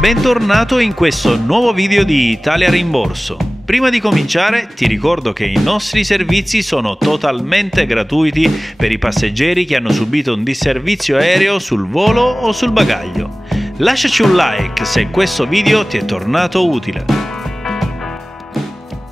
Bentornato in questo nuovo video di Italia Rimborso. Prima di cominciare ti ricordo che i nostri servizi sono totalmente gratuiti per i passeggeri che hanno subito un disservizio aereo sul volo o sul bagaglio. Lasciaci un like se questo video ti è tornato utile.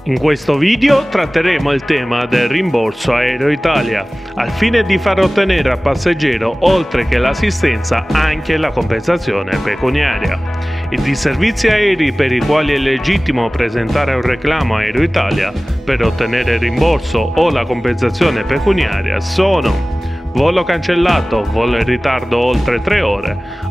In questo video tratteremo il tema del rimborso Aereo Italia, al fine di far ottenere al passeggero, oltre che l'assistenza, anche la compensazione pecuniaria. I disservizi aerei per i quali è legittimo presentare un reclamo Aereo Italia per ottenere il rimborso o la compensazione pecuniaria sono volo cancellato, volo in ritardo oltre 3 ore,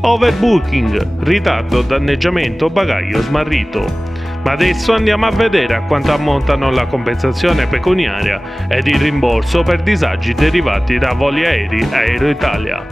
overbooking, ritardo, danneggiamento bagaglio smarrito. Ma adesso andiamo a vedere a quanto ammontano la compensazione pecuniaria ed il rimborso per disagi derivati da voli aerei Aero Italia.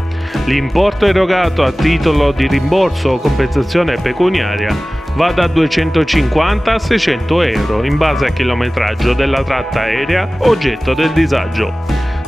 L'importo erogato a titolo di rimborso o compensazione pecuniaria va da 250 a 600 euro in base al chilometraggio della tratta aerea oggetto del disagio.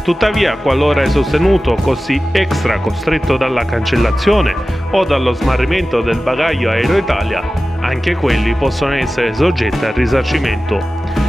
Tuttavia, qualora è sostenuto costi extra costretto dalla cancellazione o dallo smarrimento del bagaglio Aero Italia, anche quelli possono essere soggetti al risarcimento.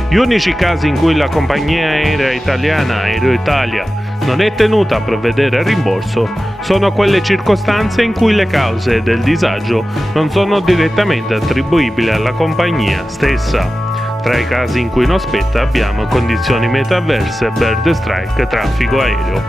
Gli unici casi in cui la compagnia aerea italiana Aero Italia non è tenuta a provvedere al rimborso sono quelle circostanze in cui le cause del disagio non sono direttamente attribuibili alla compagnia stessa. Tra i casi in cui non spetta abbiamo condizioni metaverse, bird strike, traffico aereo.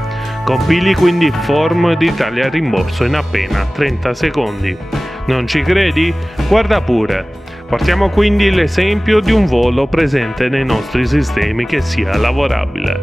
Compili quindi form di tale rimborso in appena 30 secondi. Non ci credi? Guarda pure! Partiamo quindi l'esempio di un volo presente nei nostri sistemi che sia lavorabile.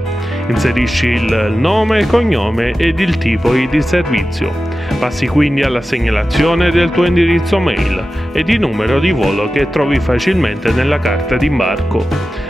Inserisci il nome, il cognome ed il tipo di servizio. Passi quindi alla segnalazione del tuo indirizzo mail e di numero di volo che trovi facilmente nella carta d'imbarco.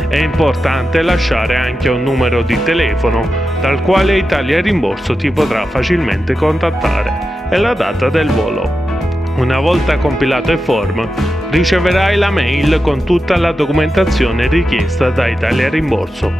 È importante lasciare anche un numero di telefono dal quale Italia Rimborso ti potrà facilmente contattare e la data del volo. Una volta compilato il form, riceverai la mail con tutta la documentazione richiesta da Italia Rimborso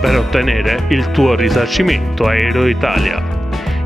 per ottenere il tuo risarcimento Aereo Italia.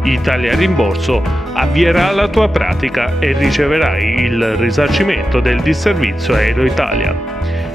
Italia Rimborso avvierà la tua pratica e riceverai il risarcimento del disservizio Aereo Italia.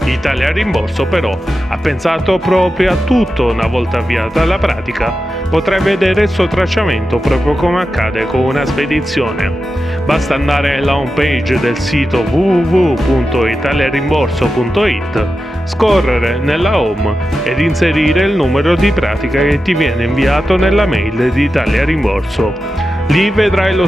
Italia Rimborso però ha pensato proprio a tutto una volta avviata la pratica, potrai vedere il suo tracciamento proprio come accade con una spedizione. Basta andare alla home page del sito www.italiarimborso.it, scorrere nella home ed inserire il numero di pratica che ti viene inviato nella mail di Italia Rimborso. Lì vedrai lo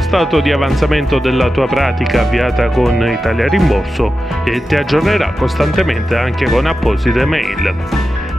stato di avanzamento della tua pratica avviata con Italia Rimborso e ti aggiornerà costantemente anche con apposite mail.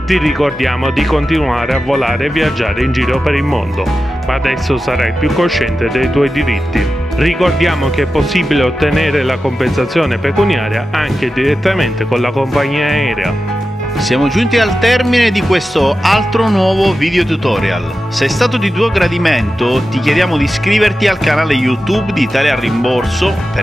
Ti ricordiamo di continuare a volare e viaggiare in giro per il mondo, ma adesso sarai più cosciente dei tuoi diritti. Ricordiamo che è possibile ottenere la compensazione pecuniaria anche direttamente con la compagnia aerea. Siamo giunti al termine di questo altro nuovo video tutorial. Se è stato di tuo gradimento, ti chiediamo di iscriverti al canale YouTube di Italia Rimborso per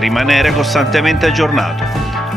rimanere costantemente aggiornato.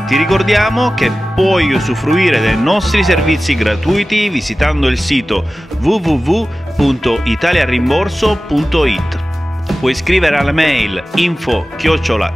Ti ricordiamo che puoi usufruire dei nostri servizi gratuiti visitando il sito www.italiarimborso.it puoi scrivere alla mail info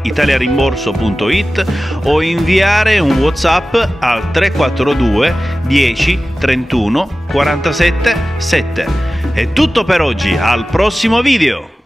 italiarimborso.it o inviare un whatsapp al 342 10 31 47 7 è tutto per oggi al prossimo video